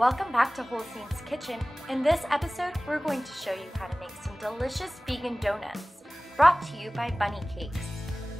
Welcome back to Whole Holstein's Kitchen. In this episode, we're going to show you how to make some delicious vegan donuts, brought to you by Bunnie Cakes.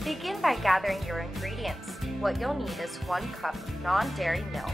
Begin by gathering your ingredients. What you'll need is 1 cup non-dairy milk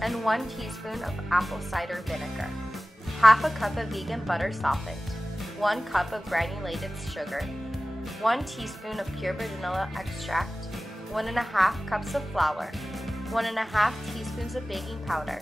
and 1 teaspoon of apple cider vinegar, half a cup of vegan butter softened, 1 cup of granulated sugar, 1 teaspoon of pure vanilla extract, 1 and a half cups of flour, 1 and a half teaspoons of baking powder,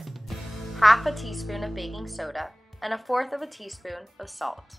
half a teaspoon of baking soda, and a fourth of a teaspoon of salt.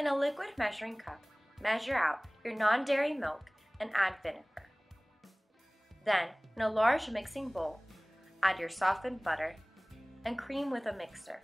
In a liquid measuring cup, measure out your non-dairy milk and add vinegar. Then, in a large mixing bowl, add your softened butter and cream with a mixer.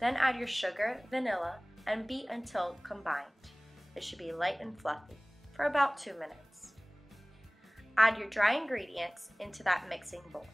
Then add your sugar, vanilla, and beat until combined. It should be light and fluffy for about 2 minutes. Add your dry ingredients into that mixing bowl.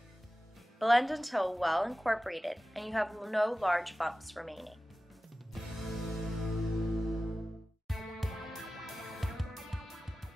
Blend until well incorporated and you have no large bumps remaining.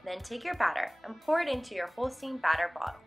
Then take your batter and pour it into your Holstein batter bottle.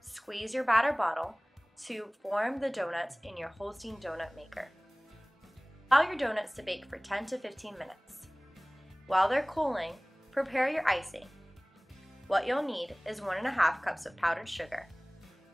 Squeeze your batter bottle to form the donuts in your Holstein donut maker. Allow your donuts to bake for 10 to 15 minutes. While they're cooling, prepare your icing. What you'll need is 1.5 cups of powdered sugar,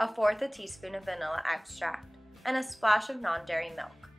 a fourth a teaspoon of vanilla extract, and a splash of non-dairy milk.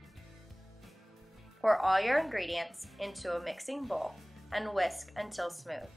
Pour all your ingredients into a mixing bowl and whisk until smooth.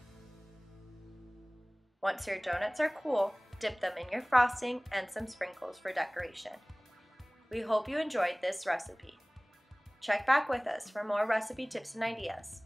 Once your donuts are cool, dip them in your frosting and some sprinkles for decoration. We hope you enjoyed this recipe. Check back with us for more recipe tips and ideas.